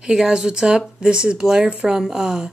Hey guys, what's up? This is Blair from uh,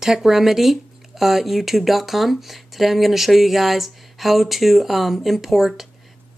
Tech Remedy, uh, YouTube.com. Today I'm going to show you guys how to um, import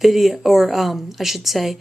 video, or um, I should say,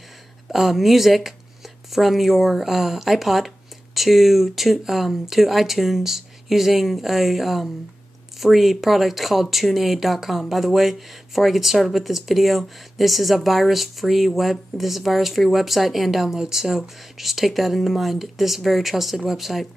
uh, music from your uh, iPod to to um, to iTunes using a um, free product called TuneAid.com. By the way, before I get started with this video, this is a virus-free web. This is a virus-free website and download. So just take that into mind. This is a very trusted website.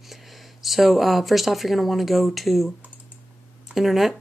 So uh, first off, you're going to want to go to internet,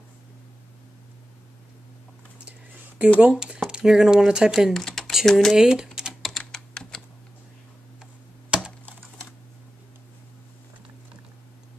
Google, and you're going to want to type in TuneAid.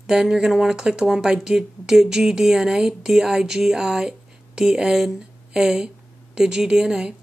Then you're going to want to click the one by D- D- D I G I D N A, DigiDNA,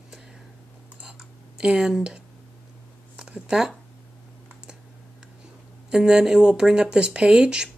and click that. And then it will bring up this page.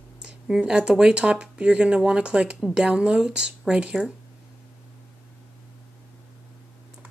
At the way top, you're going to want to click Downloads right here.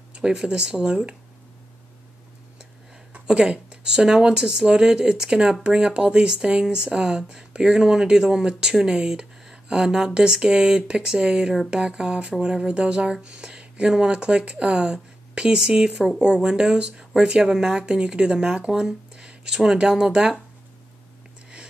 Let's wait for this to load. Okay, so now once it's loaded, it's going to bring up all these things, uh, but you're going to want to do the one with TuneAid, uh, not DiskAid, PixAid, or Backoff, or whatever those are. You're going to want to click uh, PC for or Windows, or if you have a Mac, then you can do the Mac one. You just want to download that.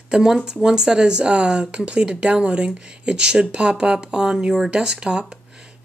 Then once once that is uh, completed downloading, it should pop up on your desktop.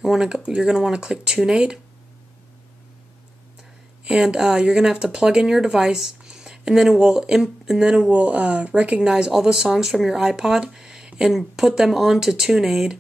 You want to you're going to want to click TuneAid and uh, you're gonna have to plug in your device and then it will imp- and then it will uh, recognize all the songs from your iPod and put them onto TuneAid,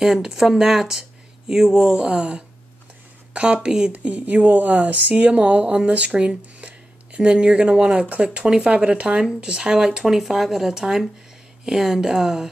and from that you will uh, copy. You will uh, see them all on the screen, and then you're gonna want to click 25 at a time. Just highlight 25 at a time, and uh,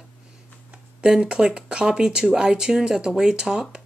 then click copy to iTunes at the way top.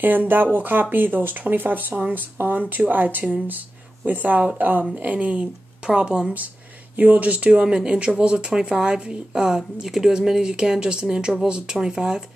And that will copy those 25 songs onto iTunes without um, any problems. You will just do them in intervals of 25. Uh, you can do as many as you can just in intervals of 25.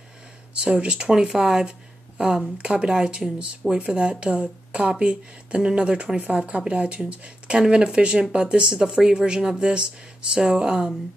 So just 25 um, copy to iTunes. Wait for that to copy. Then another 25 copy to iTunes. It's kind of inefficient, but this is the free version of this. So um,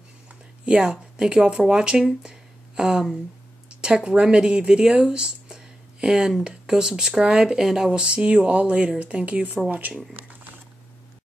yeah, thank you all for watching. Um, Tech Remedy videos. And go subscribe, and I will see you all later. Thank you for watching.